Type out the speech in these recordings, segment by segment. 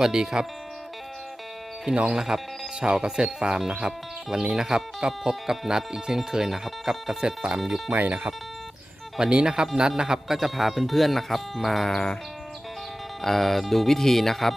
วัสดีครับ พี่น้องนะครับ ชาวเกษตรฟาร์มนะครับ วันนี้นะครับก็พบกับนัดอีกเช่นเคยนะครับ กับเกษตรฟาร์มยุคใหม่นะครับ วันนี้นะครับนัดนะครับก็จะพาเพื่อนๆนะครับมาดูวิธีนะครับ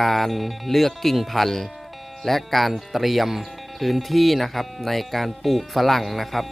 การเลือกกิ่งพันธุ์ และการเตรียมพื้นที่นะครับในการปลูกฝรั่งนะครับ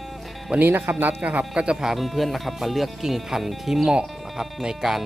วันนี้นะครับนัดนะครับก็จะพาเพื่อนๆนะครับ มาเลือกกิ่งพันธุ์ที่เหมาะนะครับในการ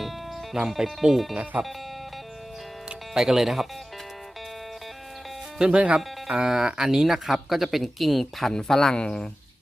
นำไปปลูกนะครับ ไปกันเลยนะครับ เพื่อนๆครับอ่าอันนี้นะครับก็จะเป็นกิ่งพันฝรั่ง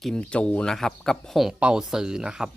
กิมจูนะครับ กับหงเป่าซือนะครับ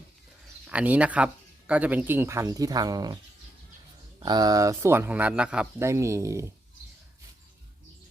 อันนี้นะครับก็จะเป็นกิ่งพันธุ์ที่ทางเอ่อส่วนของนัดนะครับ ได้มี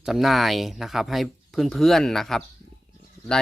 จำหน่ายนะครับ ให้เพื่อนๆนะครับ ได้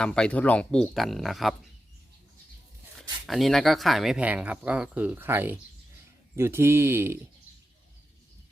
นำไปทดลองปลูกกันนะครับ อันนี้นะก็ขายไม่แพงครับ ก็คือขายอยู่ที่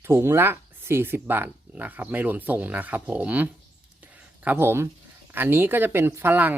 ถุงละ 40 บาทนะครับ ไม่รวมส่งนะครับผม ครับผม อันนี้ก็จะเป็นฝรั่ง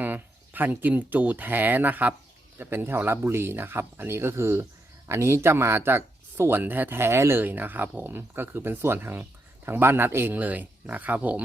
พันกิมจูแท้นะครับ จะเป็นแถวราบุรีนะครับ อันนี้ก็คือ อันนี้จะมาจากส่วนแท้ๆเลยนะครับผม ก็คือเป็นส่วนทางทางบ้านนัดเองเลยนะครับผม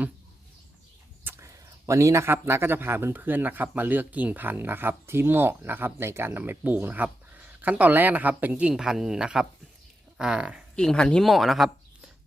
วันนี้นะครับนัดก็จะพาเพื่อนๆนะครับ มาเลือกกิ่งพันธุ์นะครับ ที่เหมาะนะครับในการนำไปปลูกนะครับ ขั้นตอนแรกนะครับ เป็นกิ่งพันธุ์นะครับ อ่า กิ่งพันธุ์ที่เหมาะนะครับ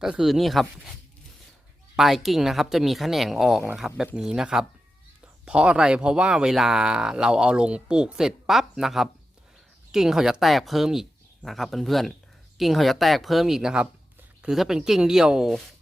ก็คือนี่ครับ ปลายกิ่งนะครับ จะมีแขนงออกนะครับ แบบนี้นะครับ เพราะอะไรเพราะว่าเวลาเราเอาลงปลูกเสร็จปั๊บนะครับ กิ่งเขาจะแตกเพิ่มอีกนะครับเพื่อนๆกิ่งเขาจะแตกเพิ่มอีกนะครับ คือถ้าเป็นกิ่งเดียว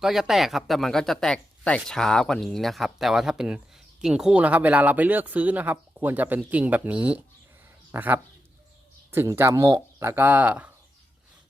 ก็จะแตกครับ แต่มันก็จะแตกแตกช้ากว่านี้นะครับ แต่ว่าถ้าเป็นกิ่งคู่นะครับ เวลาเราไปเลือกซื้อนะครับ ควรจะเป็นกิ่งแบบนี้นะครับ ถึงจะเหมาะแล้วก็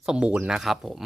สมบูรณ์นะครับผม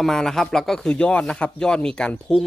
ต่อมานะครับแล้วก็คือยอดนะครับ ยอดมีการพุ่ง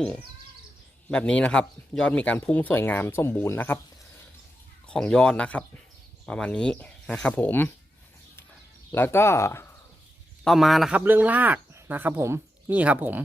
แบบนี้นะครับ ยอดมีการพุ่งสวยงามสมบูรณ์นะครับ ของยอดนะครับ ประมาณนี้นะครับผม แล้วก็ต่อมานะครับเรื่องรากนะครับ ผมนี่ครับผม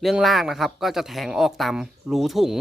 เรื่องรากนะครับ ก็จะแทงออกตามรูถุง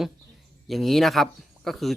อย่างนี้นะครับ ก็คือ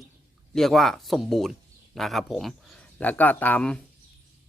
เรียกว่าสมบูรณ์นะครับ ผมแล้วก็ตาม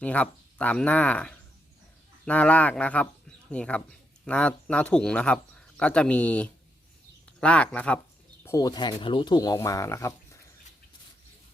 นี่ครับตามหน้าหน้ารากนะครับ นี่ครับ หน้าหน้าถุงนะครับ ก็จะมีรากนะครับโผล่แทงทะลุถุงออกมานะครับ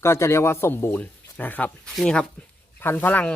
ก็จะเรียกว่าสมบูรณ์นะครับ นี่ครับ พันธุ์ฝรั่ง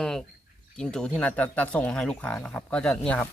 กินจูที่นัดจะจะส่งให้ลูกค้านะครับ ก็จะเนี่ยครับ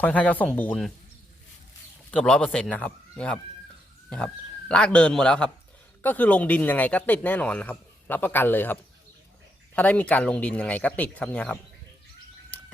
ค่อนข้างจะสมบูรณ์ เกือบร้อยเปอร์เซ็นต์นะครับนี่ครับนี่ครับรากเดินหมดแล้วครับ ก็คือลงดินยังไงก็ติดแน่นอนนครับ รับประกันเลยครับ ถ้าได้มีการลงดินยังไงก็ติดครับเนี่ยครับ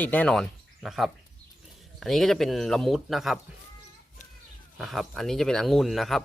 ติดแน่นอนนะครับ อันนี้ก็จะเป็นละมุดนะครับนะครับ อันนี้จะเป็นองุ่นนะครับ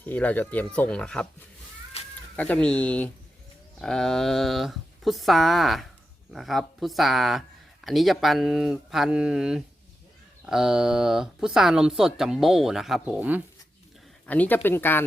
ที่เราจะเตรียมส่งนะครับ ก็จะมีพุทรานะครับพุทราอันนี้จะเป็นพันพุทรานมสดจัมโบ้นะครับผม อันนี้จะเป็นการ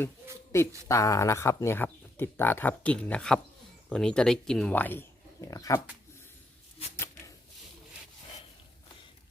ติดตานะครับเนี่ยครับ ติดตาทับกิ่งนะครับ ตัวนี้จะได้กินไวนะครับ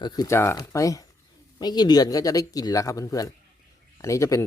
ก็คือจะไม่ไม่กี่เดือนก็จะได้กินแล้วครับเพื่อนๆ อันนี้จะเป็น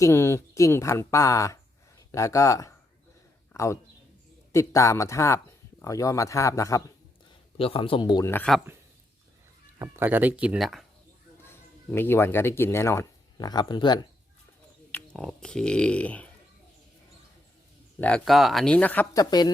กิ่งกิ่งพันป่า แล้วก็เอาติดตามมาทาบ เอายอดมาทาบนะครับ เพื่อความสมบูรณ์นะครับ ครับก็จะได้กินเนี่ยไม่กี่วันก็ได้กินแน่นอนนะครับ เพื่อนๆ โอเค แล้วก็อันนี้นะครับจะเป็น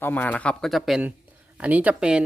ต่อมานะครับก็จะเป็น อันนี้จะเป็น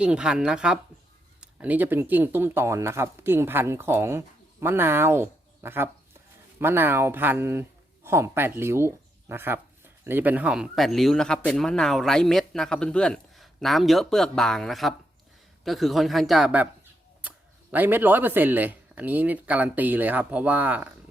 กิ่งพันธุ์นะครับ อันนี้จะเป็นกิ่งตุ้มตอนนะครับ กิ่งพันธุ์ของมะนาวนะครับ มะนาวพันธุ์หอมแปดริ้วนะครับอันนี้จะเป็นหอมแปดริ้วนะครับ เป็นมะนาวไร้เม็ดนะครับเพื่อนๆ น้ำเยอะเปลือกบางนะครับ ก็คือค่อนข้างจะแบบไร้เม็ดร้อยเปอร์เซ็นเลย อันนี้นี่การันตีเลยครับ เพราะว่า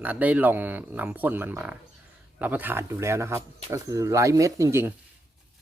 นัดได้ลองนำพ่นมันมา รับประทานอยู่แล้วนะครับ ก็คือไร้เม็ดจริง ๆ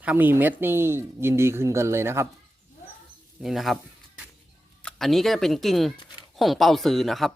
ถ้ามีเม็ดนี่ยินดีคืนเงินเลยนะครับ นี่นะครับ อันนี้ก็จะเป็นกิ่งห่งเป่าซื้อนะครับ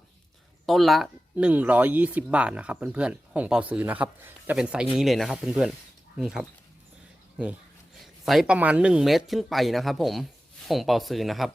ต้นละหนึ่งร้อยยี่สิบาทนะครับ เพื่อนๆห่งเป่าซื้อนะครับ จะเป็นไซส์นี้เลยนะครับ เพื่อนๆนี่ครับนี่ไซส์ประมาณหนึ่งเมตรขึ้นไปนะครับ ผมห่งเป่าซื้อนะครับ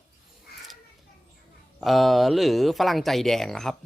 เอ่อหรือฝรั่งใจแดงนะครับ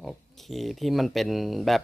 โอเคที่มันเป็นแบบ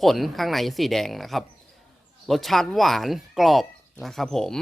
ผลข้างในสีแดงนะครับ รสชาติหวานกรอบ นะครับผม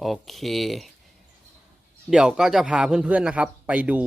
โอเค เดี๋ยวก็จะพาเพื่อนๆนะครับ ไปดู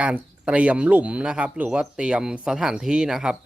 การเตรียมหลุมนะครับ หรือว่าเตรียมสถานที่นะครับ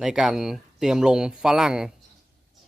ในการเตรียมลงฝรั่ง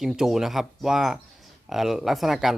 กิมจูนะครับ ว่าลักษณะการ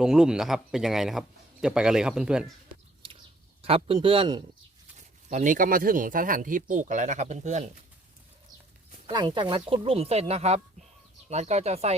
ลงหลุมนะครับ เป็นยังไงนะครับเดี๋ยวไปกันเลยครับเพื่อนๆครับเพื่อนๆ ตอนนี้ก็มาถึงสถานที่ปลูกกันแล้วนะครับ เพื่อนๆหลังจากนัดขุดหลุมเสร็จนะครับ นัดก็จะใส่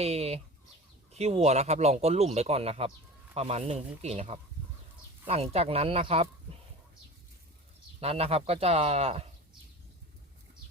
ขี้วัวนะครับ ลองก้นลุ่มไปก่อนนะครับ ประมาณหนึ่งถึงกี่นะครับ หลังจากนั้นนะครับ นั้นนะครับก็จะ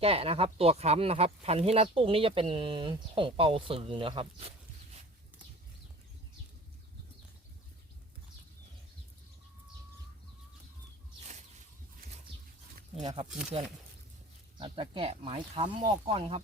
แกะนะครับ ตัวค้ำนะครับ พันธุ์ที่นัดปลูกนี่จะเป็นห่งเปาสื่อนะครับนี่นะครับเพื่อนๆเราจจะแกะไม้ค้ำออกก่อนครับ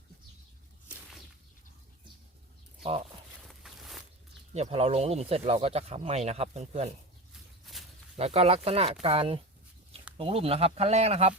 ก็ เดี๋ยวพอเราลงลุ่มเสร็จเราก็จะค้ำใหม่นะครับเพื่อนๆ แล้วก็ลักษณะการลงลุ่มนะครับขั้นแรกนะครับ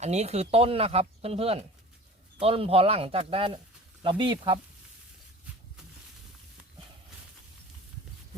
อันนี้คือต้นนะครับเพื่อนๆ ต้นพอหลังจากด้านเราบีบครับ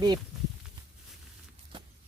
บีบ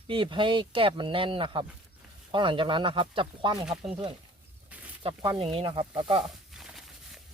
บีบให้แกบมันแน่นนะครับพอหลังจากนั้นนะครับ จับคว่ำครับเพื่อนๆ จับคว่ำอย่างนี้นะครับ แล้วก็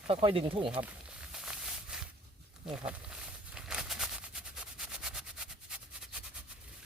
ค่อยๆดึงถุงครับนี่ครับ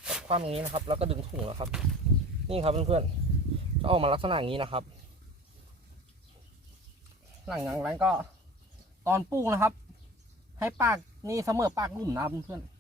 จับ คว่ำอย่างนี้นะครับ แล้วก็ดึงถุงแล้วครับ นี่ครับเพื่อนๆจะออกมาลักษณะอย่างนี้นะครับ หลังจากนั้นก็ตอนปลูกนะครับ ให้ปากนี่เสมอปากลุ่มนะครับเพื่อนๆ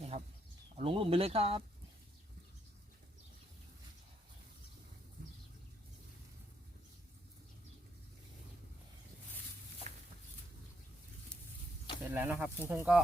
นี่ครับลงหลุมไปเลยครับ ร็จแล้วนะครับเพื่อนๆก็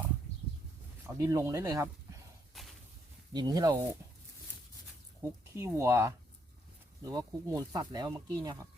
เอาดินลงได้เลยครับ ดินที่เราคลุกขี้วัว หรือว่าคลุกมูลสัตว์แล้วเมื่อกี้เนี่ยครับ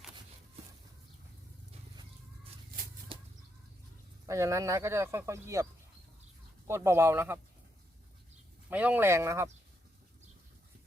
หลังจากนั้นนะก็จะค่อยๆเหยียบกดเบาๆนะครับ ไม่ต้องแรงนะครับ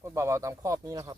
กดเบาๆตามขอบนี้นะครับ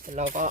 เสร็จแล้วก็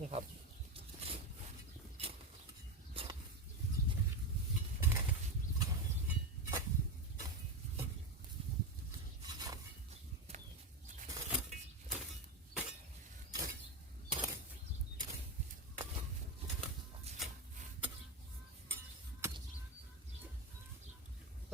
นี่ครับ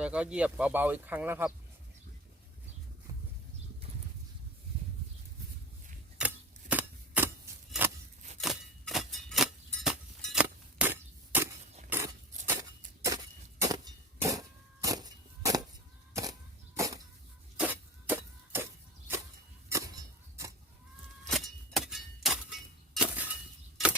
แล้วก็เหยียบเบาๆอีกครั้งนะครับ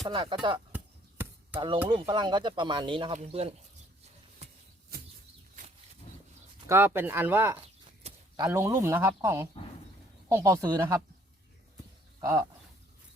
ลักษณะก็จะการลงลุ่มฝรั่งก็จะประมาณนี้นะครับเพื่อนๆก็เป็นอันว่าการลงลุ่มนะครับของห้องเปาซื้อนะครับ ก็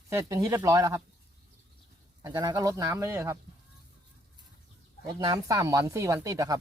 เสร็จเป็นที่เรียบร้อยแล้วครับหลังจากนั้นก็ลดน้ำไปเลยครับลดน้ำสามวันสี่วันติดนะครับ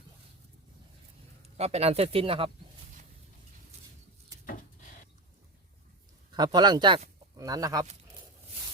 ก็เป็นอันเสร็จสิ้นนะครับ ครับพอหลังจากนั้นนะครับ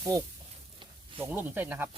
ปลูก ลงลุ่มเสร็จนะครับ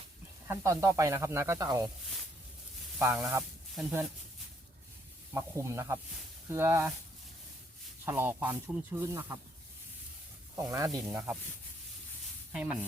ขั้นตอนต่อไปนะครับนะก็จะเอาฟางนะครับ เพื่อนๆมาคุมนะครับ เพื่อชะลอความชุ่มชื้นนะครับของหน้าดินนะครับ ให้มัน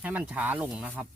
ให้มันช้าลงนะครับ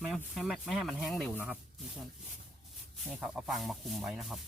ไม่ให้ไม่ไม่ให้มันแห้งเร็วนะครับเพื่อนๆนี่ครับเอาฟางมาคุมไว้นะครับ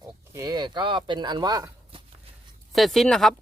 โอเคก็เป็นอันว่าเสร็จสิ้นนะครับ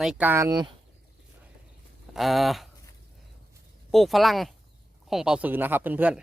ในการปลูกฝรั่งของเปาซือนะครับเพื่อน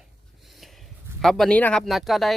ๆครับวันนี้นะครับนัดก็ได้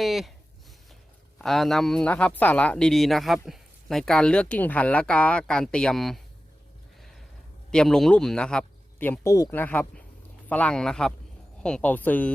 อ่านำนะครับสาระดีๆนะครับ ในการเลือกกิ่งพันธุ์และก็การเตรียม เตรียมลงลุ่มนะครับ เตรียมปลูกนะครับฝรั่งนะครับของเปาซือ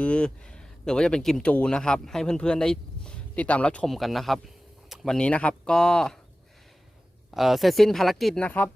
หรือว่าจะเป็นกิมจูนะครับ ให้เพื่อนๆได้ติดตามรับชมกันนะครับ วันนี้นะครับก็เสร็จสิ้นภารกิจนะครับ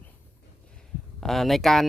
ในการ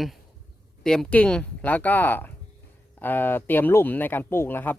เตรียมกิ่งแล้วก็เตรียมลุมในการปลูกนะครับ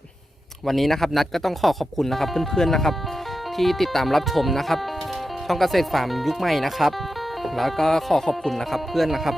วันนี้นะครับนัดก็ต้องขอขอบคุณนะครับเพื่อนๆนะครับ ที่ติดตามรับชมนะครับ ช่องเกษตรฟาร์มยุคใหม่นะครับ แล้วก็ขอขอบคุณนะครับเพื่อนนะครับ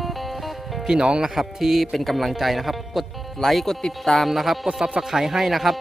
พี่น้องนะครับที่เป็นกำลังใจนะครับ กดไลค์กดติดตามนะครับ กดซับสไครต์ให้นะครับ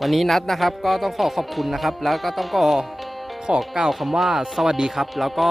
วันนี้นัดนะครับก็ต้องขอขอบคุณนะครับ แล้วก็ต้องขอขอกล่าวคำว่าสวัสดีครับ แล้วก็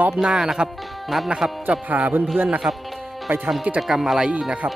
รอบหน้านะครับ นัดนะครับจะพาเพื่อนๆนะครับ ไปทำกิจกรรมอะไรอีกนะครับ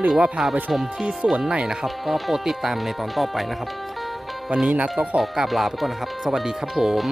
หรือว่าพาไปชมที่สวนไหนนะครับ ก็โปรดติดตามในตอนต่อไปนะครับ วันนี้นัดต้องขอกราบลาไปก่อนนะครับ สวัสดีครับผม